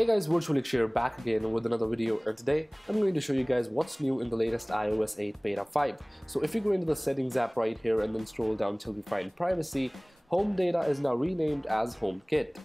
Hey guys, Virtually Akshay here back again with another video and today I'm going to show you guys what's new in the latest iOS 8 Beta 5. So if you go into the settings app right here and then scroll down till you find privacy, home data is now renamed as HomeKit.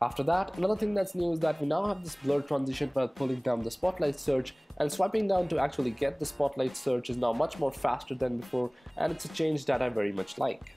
After that, another thing that's new is that we now have this blur transition while pulling down the spotlight search and swiping down to actually get the spotlight search is now much more faster than before and it's a change that I very much like.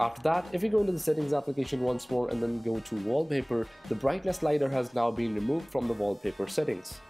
After that, if you go into the settings application once more and then go to wallpaper, the brightness slider has now been removed from the wallpaper settings.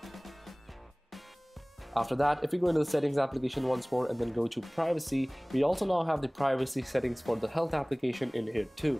After that, if you go into the settings application once more and then go to privacy, we also now have the privacy settings for the health application in here too.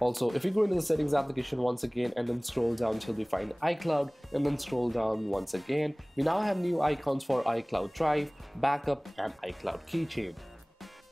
Also, if you go into the settings application once again and then scroll down till we find iCloud and then scroll down once again, we now have new icons for iCloud Drive, Backup and iCloud Keychain.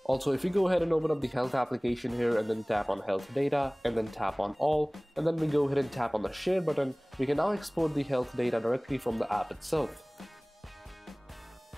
Also, if you go ahead and open up the health application here and then tap on health data and then tap on all and then we go ahead and tap on the share button, we can now export the health data directly from the app itself.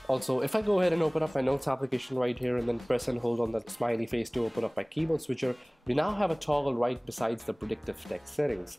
Also, if I go ahead and open up my notes application right here and then press and hold on that smiley face to open up my keyboard switcher, we now have a toggle right besides the predictive text settings.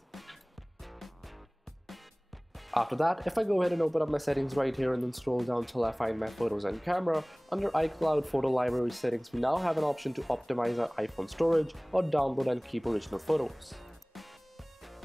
After that, if I go ahead and open up my settings right here and then scroll down till I find my photos and camera, under iCloud Photo Library settings, we now have an option to optimize our iPhone storage or download and keep original photos.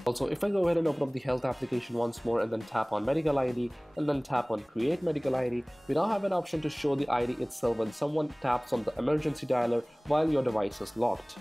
Also, if I go ahead and open up the health application once more and then tap on medical ID and then tap on create medical ID, we now have an option to show the ID itself when someone taps on the emergency dialer while your device is locked.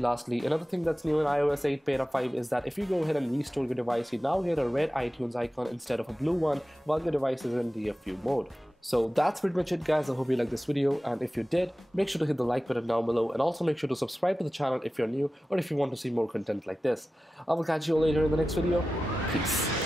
Lastly, another thing that's new in iOS 8 Beta 5 is that if you go ahead and restore your device, you now get a red iTunes icon instead of a blue one while your device is in DFU mode. So that's pretty much it guys, I hope you liked this video and if you did, make sure to hit the like button down below and also make sure to subscribe to the channel if you're new or if you want to see more content like this. I will catch you all later in the next video. Peace.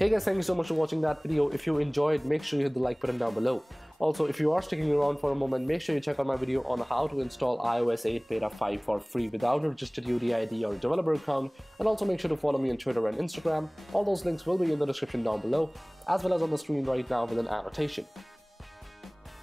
Hey guys, thank you so much for watching that video. If you enjoyed, make sure you hit the like button down below. Also, if you are sticking around for a moment, make sure you check out my video on how to install iOS 8 Beta 5 for free without a registered UDID or developer account. And also make sure to follow me on Twitter and Instagram. All those links will be in the description down below, as well as on the screen right now with an annotation.